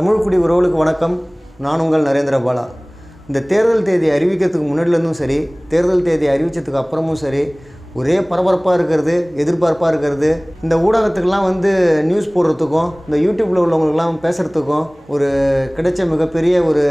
தமிழ்குடி உறவுகளுக்கு வணக்கம். நான் உங்கள் நரேந்திர பாலா. இந்த தேர்தல் தேதி அறிவிக்கிறதுக்கு முன்னாடிலேருந்தும் சரி தேர்தல் தேதி அறிவித்ததுக்கு அப்புறமும் சரி ஒரே பரபரப்பாக இருக்கிறது எதிர்பார்ப்பாக இருக்கிறது. இந்த ஊடகத்துக்கெல்லாம் வந்து நியூஸ் போடுறதுக்கும் இந்த யூடியூப்பில் உள்ளவங்களுக்கெல்லாம் பேசுகிறதுக்கும் ஒரு கிடைச்ச மிகப்பெரிய ஒரு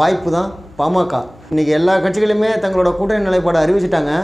வாய்ப்பு தான் பாமக. இன்றைக்கி எல்லா கட்சிகளுமே தங்களோட கூட்டணி நிலைப்பாடை அறிவிச்சிட்டாங்க.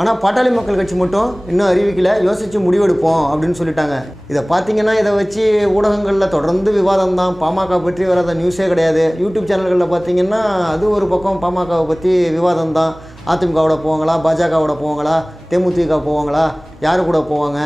ஆனால் பாட்டாளி மக்கள் கட்சி மட்டும் இன்னும் அறிவிக்கல யோசித்து முடிவெடுப்போம் அப்படின்னு சொல்லிட்டாங்க. இதை பார்த்தீங்கன்னா இதை வச்சு ஊடகங்களில் தொடர்ந்து விவாதம் தான். பாமக பற்றி வராத நியூஸே கிடையாது. யூடியூப் சேனல்களில் பார்த்தீங்கன்னா அது ஒரு பக்கம் பாமகவை பற்றி விவாதம் தான். அதிமுகவோட போவாங்களா பாஜகவோட போவாங்களா தேமுதிக போவாங்களா யார் கூட போவாங்க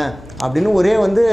அப்படின்னு ஒரே வந்து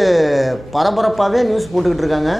பரபரப்பாகவே நியூஸ் போட்டுக்கிட்டு இருக்காங்க.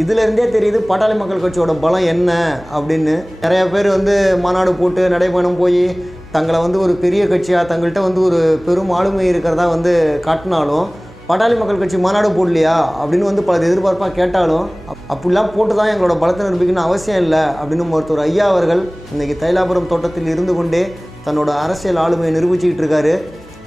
இதுலேருந்தே தெரியுது பாட்டாளி மக்கள் கட்சியோட பலம் என்ன அப்படின்னு. நிறைய பேர் வந்து மாநாடு போட்டு நடைபயணம் போய் தங்களை வந்து ஒரு பெரிய கட்சியாக தங்கள்கிட்ட வந்து ஒரு பெரும் ஆளுமை இருக்கிறதா வந்து காட்டினாலும் பட்டாளி மக்கள் கட்சி மாநாடு போடலையா அப்படின்னு வந்து பல எதிர்பார்ப்பாக கேட்டாலும் அப்- அப்படிலாம் போட்டு தான் எங்களோட பலத்தை நிரூபிக்கணும் அவசியம் இல்லை அப்படின்னு ஒருத்தர் ஐயா அவர்கள் இன்றைக்கி தைலாபுரம் தோட்டத்தில் இருந்து கொண்டே தன்னோட அரசியல் ஆளுமையை நிரூபிச்சுக்கிட்டு இருக்காரு.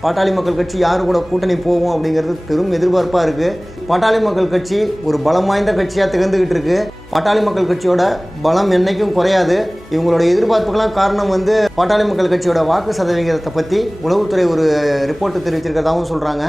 பாட்டாளி மக்கள் கட்சி யார் கூட கூட்டணி போவோம் அப்படிங்கிறது பெரும் எதிர்பார்ப்பாக இருக்குது பாட்டாளி மக்கள் கட்சி ஒரு பலம் வாய்ந்த கட்சியாக திகழ்ந்துக்கிட்டு இருக்கு. பாட்டாளி மக்கள் கட்சியோட பலம் என்னைக்கும் குறையாது. இவங்களோட எதிர்பார்ப்புக்கெல்லாம் காரணம் வந்து பாட்டாளி மக்கள் கட்சியோட வாக்கு சதவிகிதத்தை பற்றி உளவுத்துறை ஒரு ரிப்போர்ட் தெரிவிச்சிருக்கிறதாகவும் சொல்கிறாங்க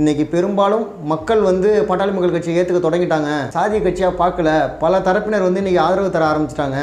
இன்னைக்கு பெரும்பாலும் மக்கள் வந்து பாட்டாளி மக்கள் கட்சியை ஏற்றுக்க தொடங்கிட்டாங்க. சாதிய கட்சியாக பார்க்கல. பல தரப்பினர் வந்து இன்றைக்கி ஆதரவு தர ஆரம்பிச்சிட்டாங்க.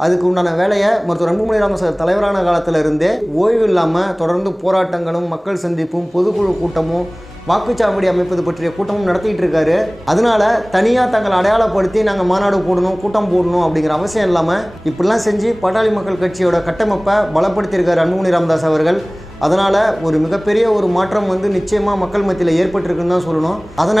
அதுக்கு உண்டான வேலையை மருத்துவர் அன்புமணி ராமசார் தலைவரான காலத்தில் இருந்தே ஓய்வு இல்லாமல் தொடர்ந்து போராட்டங்களும் மக்கள் சந்திப்பும் பொதுக்குழு கூட்டமும் வாக்குச்சாவடி அமைப்பது பற்றிய கூட்டமும் நடத்திட்டு இருக்காரு அதனால தனியாக தங்களை அடையாளப்படுத்தி நாங்கள் மாநாடு போடணும் கூட்டம் போடணும் அப்படிங்கிற அவசியம் இல்லாமல் இப்படிலாம் செஞ்சு பாட்டாளி மக்கள் கட்சியோட கட்டமைப்பை பலப்படுத்தியிருக்காரு அன்புமணி ராமதாஸ் அவர்கள். அதனால் ஒரு மிகப்பெரிய ஒரு மாற்றம் வந்து நிச்சயமாக மக்கள் மத்தியில் ஏற்பட்டிருக்குன்னு தான் சொல்லணும். அதன்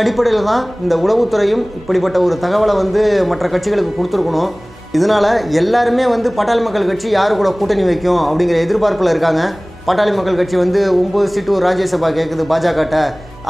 அடிப்படையில் தான் இந்த உளவுத்துறையும் இப்படிப்பட்ட ஒரு தகவலை வந்து மற்ற கட்சிகளுக்கு கொடுத்துருக்கணும். இதனால் எல்லாருமே வந்து பாட்டாளி மக்கள் கட்சி யாரு கூட கூட்டணி வைக்கும் அப்படிங்கிற எதிர்பார்ப்பில் இருக்காங்க. பாட்டாளி மக்கள் கட்சி வந்து ஒம்பது சீட்டு ஒரு ராஜ்யசபா கேட்குது பாஜகட்ட.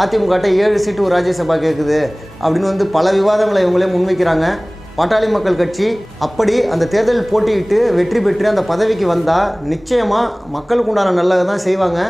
அதிமுகட்ட ஏழு சீட்டு ஒரு ராஜ்யசபா கேட்குது அப்படின்னு வந்து பல விவாதங்களை இவங்களே முன்வைக்கிறாங்க. பாட்டாளி மக்கள் கட்சி அப்படி அந்த தேர்தலில் போட்டியிட்டு வெற்றி பெற்று அந்த பதவிக்கு வந்தால் நிச்சயமாக மக்களுக்கு உண்டான நல்லதை தான் செய்வாங்க.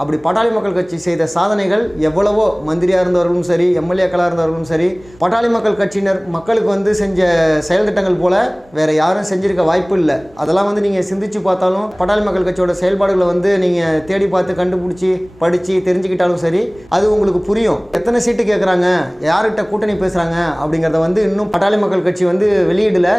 அப்படி பட்டாளி மக்கள் கட்சி செய்த சாதனைகள் எவ்வளவோ மந்திரியாக இருந்தவர்களும் சரி எம்எல்ஏக்களாக இருந்தவர்களும் சரி பட்டாளி மக்கள் கட்சியினர் மக்களுக்கு வந்து செஞ்ச செயல் திட்டங்கள் போல வேற யாரும் செஞ்சிருக்க வாய்ப்பு இல்லை. அதெல்லாம் வந்து நீங்கள் சிந்திச்சு பார்த்தாலும் பட்டாளி மக்கள் கட்சியோட செயல்பாடுகளை வந்து நீங்கள் தேடி பார்த்து கண்டுபிடிச்சி படித்து தெரிஞ்சுக்கிட்டாலும் சரி அது உங்களுக்கு புரியும். எத்தனை சீட்டு கேட்குறாங்க யார்கிட்ட கூட்டணி பேசுகிறாங்க அப்படிங்கிறத வந்து இன்னும் பட்டாளி மக்கள் கட்சி வந்து வெளியிடல.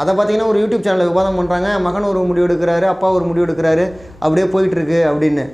அதை பார்த்தீங்கன்னா ஒரு யூடியூப் சேனலில் விவாதம் பண்ணுறாங்க மகன் ஒரு முடிவு எடுக்கிறாரு அப்பா ஒரு முடிவு எடுக்கிறாரு அப்படியே போயிட்டுருக்கு அப்படின்னு.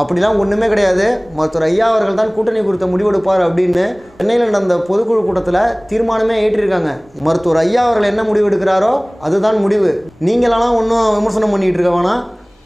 அப்படிலாம் ஒன்றுமே கிடையாது. மருத்துவர் ஐயா அவர்கள் தான் கூட்டணி குறித்த முடிவெடுப்பார் அப்படின்னு சென்னையில் நடந்த பொதுக்குழு கூட்டத்தில் தீர்மானமே ஏற்றிருக்காங்க. மருத்துவர் ஐயா அவர்கள் என்ன முடிவு எடுக்கிறாரோ அதுதான் முடிவு. நீங்களெல்லாம் ஒன்றும் விமர்சனம் பண்ணிகிட்டு இருக்க வேணாம்.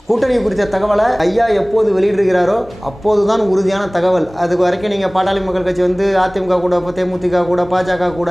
கூட்டணி குறித்த தகவலை ஐயா எப்போது வெளியிடுகிறாரோ அப்போது தான் உறுதியான தகவல். அதுக்கு வரைக்கும் நீங்கள் பாட்டாளி மக்கள் கட்சி வந்து அதிமுக கூட இப்போ தேமுதிக கூட பாஜக கூட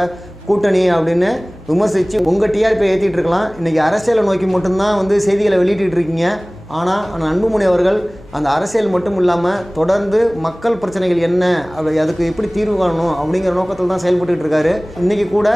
கூட்டணி அப்படின்னு விமர்சித்து உங்கள் டிஆர்பியை ஏற்றிட்டு இருக்கலாம். இன்றைக்கி அரசியலை நோக்கி மட்டும்தான் வந்து செய்திகளை வெளியிட்டு இருக்கீங்க. ஆனால் ஆனால் அன்புமணி அவர்கள் அந்த அரசியல் மட்டும் இல்லாமல் தொடர்ந்து மக்கள் பிரச்சனைகள் என்ன அது அதுக்கு எப்படி தீர்வு காணணும் அப்படிங்கிற நோக்கத்தில் தான் செயல்பட்டுக்கிட்டு இருக்காரு. இன்றைக்கி கூட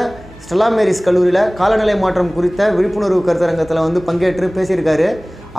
ஸ்டெல்லா மேரிஸ் கல்லூரியில் காலநிலை மாற்றம் குறித்த விழிப்புணர்வு கருத்தரங்கத்தில் வந்து பங்கேற்று பேசியிருக்காரு.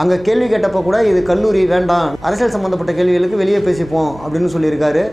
அங்கே கேள்வி கேட்டப்போ கூட இது கல்லூரி வேண்டாம் அரசியல் சம்மந்தப்பட்ட கேள்விகளுக்கு வெளியே பேசிப்போம் அப்படின்னு சொல்லியிருக்காரு.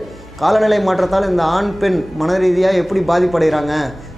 காலநிலை மாற்றத்தால் இந்த ஆண் பெண் மன ரீதியாக எப்படி பாதிப்படைகிறாங்க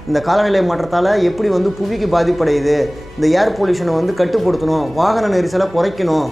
இந்த காலநிலை மாற்றத்தால் எப்படி வந்து புவிக்கு பாதிப்படையுது? இந்த ஏர் பொல்யூஷனை வந்து கட்டுப்படுத்தணும் வாகன நெரிசலை குறைக்கணும்.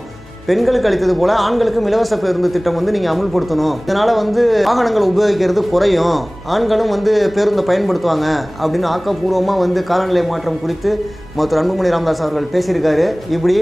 பெண்களுக்கு அளித்தது போல் ஆண்களுக்கும் இலவச பேருந்து திட்டம் வந்து நீங்கள் அமுல்படுத்தணும். இதனால் வந்து வாகனங்கள் உபயோகிக்கிறது குறையும். ஆண்களும் வந்து பேருந்தை பயன்படுத்துவாங்க அப்படின்னு ஆக்கப்பூர்வமாக வந்து காலநிலை மாற்றம் குறித்து மருத்துவர் அன்புமணி ராமதாஸ் அவர்கள் பேசியிருக்காரு. இப்படி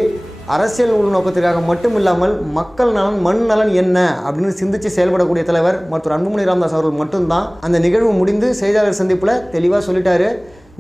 அரசியல் உள்நோக்கத்திற்காக மட்டும் இல்லாமல் மக்கள் நலன் மண் நலன் என்ன அப்படின்னு சிந்திச்சு செயல்படக்கூடிய தலைவர் மருத்துவர் அன்புமணி ராமதாஸ் அவர்கள் மட்டும்தான். அந்த நிகழ்வு முடிந்து செய்தியாளர் சந்திப்பில் தெளிவாக சொல்லிட்டாரு.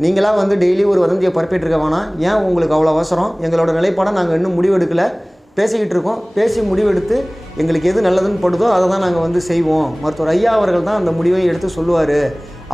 நீங்களாக வந்து டெய்லி ஒரு வதந்தியை பரப்பிட்டு இருக்க வேணாம். ஏன் உங்களுக்கு அவ்வளோ அவசரம்? எங்களோட நிலைப்பாடை நாங்கள் இன்னும் முடிவெடுக்கல. பேசிக்கிட்டு இருக்கோம். பேசி முடிவெடுத்து எங்களுக்கு எது நல்லதுன்னு படுதோ அதை தான் நாங்கள் வந்து செய்வோம். மருத்துவர் ஐயா அவர்கள் தான் அந்த முடிவை எடுத்து சொல்லுவார்.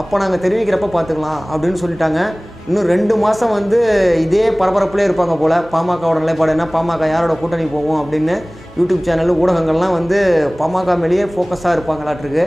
அப்போ நாங்கள் தெரிவிக்கிறப்ப பார்த்துக்கலாம் அப்படின்னு சொல்லிட்டாங்க. இன்னும் ரெண்டு மாதம் வந்து இதே பரபரப்புலேயே இருப்பாங்க போல். பாமகவோட நிலைப்பாடு என்ன? பாமக யாரோட கூட்டணி போவோம் அப்படின்னு யூடியூப் சேனல் ஊடகங்கள்லாம் வந்து பாமக மேலேயே ஃபோக்கஸாக இருப்பாங்களாட்டிருக்கு.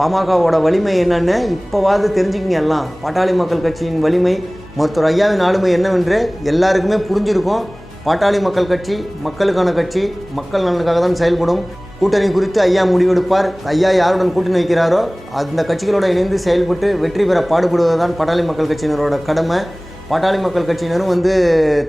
பாமகவோட வலிமை என்னென்னு இப்போவாது தெரிஞ்சுக்கிங்க எல்லாம். பாட்டாளி மக்கள் கட்சியின் வலிமை மருத்துவர் ஐயாவின் ஆளுமை என்னவென்று எல்லாருக்குமே புரிஞ்சிருக்கும். பாட்டாளி மக்கள் கட்சி மக்களுக்கான கட்சி மக்கள் நலனுக்காக தான் செயல்படும். கூட்டணி குறித்து ஐயா முடிவெடுப்பார். ஐயா யாருடன் கூட்டணி வைக்கிறாரோ அந்த கட்சிகளோடு இணைந்து செயல்பட்டு வெற்றி பெற பாடுபடுவதுதான் பட்டாளி பாட்டாளி மக்கள் கட்சியினரோட கடமை. பாட்டாளி மக்கள் கட்சியினரும் வந்து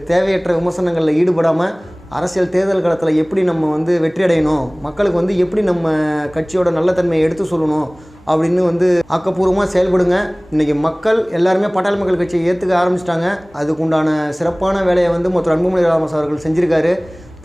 தேவையற்ற விமர்சனங்களில் ஈடுபடாமல் அரசியல் தேர்தல் காலத்தில் எப்படி நம்ம வந்து வெற்றி அடையணும் மக்களுக்கு வந்து எப்படி நம்ம கட்சியோட நல்ல தன்மையை எடுத்து சொல்லணும் அப்படின்னு வந்து ஆக்கப்பூர்வமாக செயல்படுங்க. இன்றைக்கி மக்கள் எல்லாருமே பாட்டாளி மக்கள் கட்சியை ஏற்றுக்க ஆரம்பிச்சிட்டாங்க. அதுக்குண்டான சிறப்பான வேலையை வந்து மொத்தம் அன்புமணி ராமசாமி அவர்கள் செஞ்சுருக்காரு.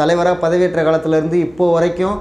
தலைவராக பதவியேற்ற காலத்திலேருந்து இப்போ வரைக்கும்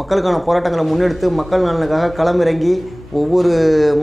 மக்களுக்கான போராட்டங்களை முன்னெடுத்து மக்கள் நலனுக்காக களமிறங்கி ஒவ்வொரு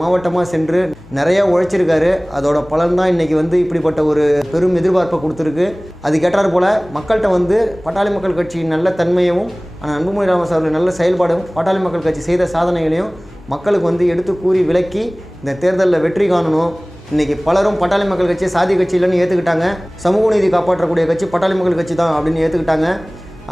மாவட்டமாக சென்று நிறையா உழைச்சிருக்காரு. அதோட பலன் தான் இன்றைக்கி வந்து இப்படிப்பட்ட ஒரு பெரும் எதிர்பார்ப்பை கொடுத்துருக்கு. அது கேட்டார் போல் மக்கள்கிட்ட வந்து பட்டாளி மக்கள் கட்சியின் நல்ல தன்மையும் ஆனால் அன்புமணி ராமஸ் அவர்கள் நல்ல செயல்பாடும் பட்டாளி மக்கள் கட்சி செய்த சாதனைகளையும் மக்களுக்கு வந்து எடுத்து கூறி விளக்கி இந்த தேர்தலில் வெற்றி காணணும். இன்றைக்கி பலரும் பட்டாளி மக்கள் கட்சி சாதி கட்சி இல்லைன்னு ஏற்றுக்கிட்டாங்க சமூக நீதி காப்பாற்றக்கூடிய கட்சி பட்டாளி மக்கள் கட்சி தான் அப்படின்னு ஏற்றுக்கிட்டாங்க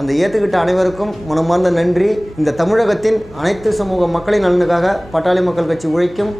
அந்த ஏற்றுக்கிட்ட அனைவருக்கும் மனமார்ந்த நன்றி. இந்த தமிழகத்தின் அனைத்து சமூக மக்களின் நலனுக்காக பட்டாளி மக்கள் கட்சி உழைக்கும்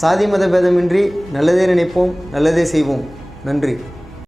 சாதி மத பேதமின்றி நல்லதே நினைப்போம் நல்லதே செய்வோம். நன்றி.